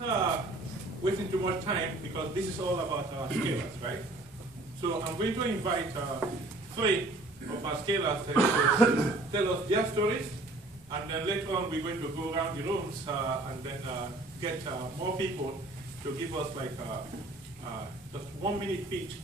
uh, wasting too much time because this is all about our scalers, right? So I'm going to invite uh, three of our scalers to tell us their stories, and then later on we're going to go around the rooms uh, and then uh, get uh, more people to give us like uh, uh, just one minute pitch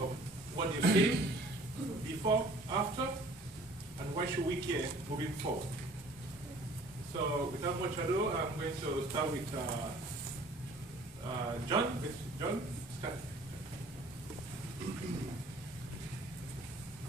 of what they've seen before, after, and why should we care moving forward. So without much ado, I'm going to start with uh, uh, John. With John, start.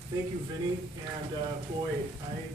Thank you, Vinny, and uh, boy, I,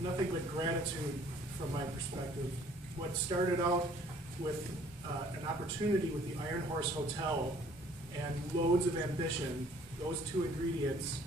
nothing but gratitude from my perspective. What started out with uh, an opportunity with the Iron Horse Hotel and loads of ambition, those two ingredients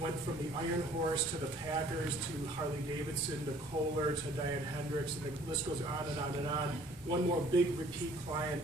went from the Iron Horse to the Packers to Harley Davidson to Kohler to Diane Hendricks, and the list goes on and on and on. One more big repeat client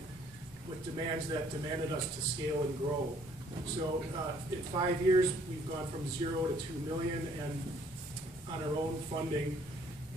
with demands that demanded us to scale and grow. So uh, in five years, we've gone from zero to two million and on our own funding.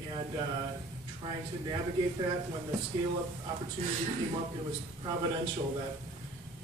And uh, trying to navigate that, when the scale-up opportunity came up, it was providential that,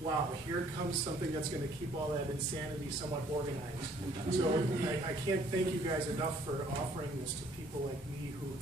wow, here comes something that's gonna keep all that insanity somewhat organized. So I, I can't thank you guys enough for offering this to people like me who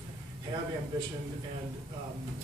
have ambition and, um,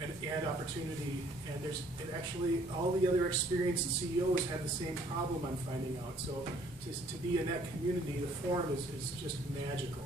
and, and opportunity. And there's, and actually, all the other experienced CEOs had the same problem I'm finding out. So to, to be in that community, the forum is, is just magical.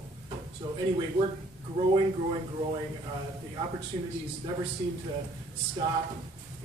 So anyway, we're growing, growing, growing. Uh, the opportunities never seem to stop.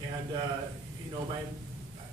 And, uh, you know, my,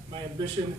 my ambition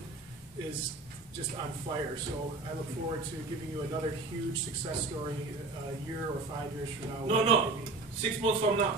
is just on fire. So I look forward to giving you another huge success story uh, a year or five years from now. No, no, Maybe. six months from now.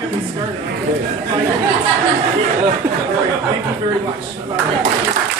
Get me started. Five years. All right, Thank you very much.